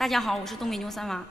大家好，我是东北牛三娃，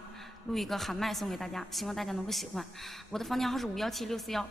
录一个喊麦送给大家，希望大家能够喜欢。我的房间号是五幺七六四幺，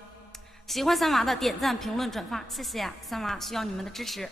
喜欢三娃的点赞、评论、转发，谢谢三娃，需要你们的支持。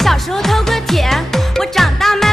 小时候偷过铁，我长大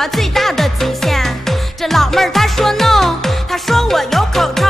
我最大的极限。这老妹儿她说 no，她说我有口臭，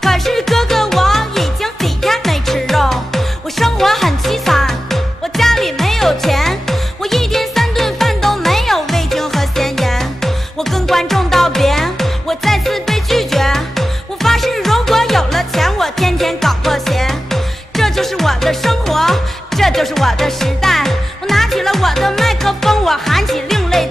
可是哥哥我已经几天没吃肉，我生活很凄惨，我家里没有钱，我一天三顿饭都没有味精和咸盐。我跟观众道别，我再次被拒绝。我发誓，如果有了钱，我天天搞破鞋。这就是我的生活，这就是我的时代。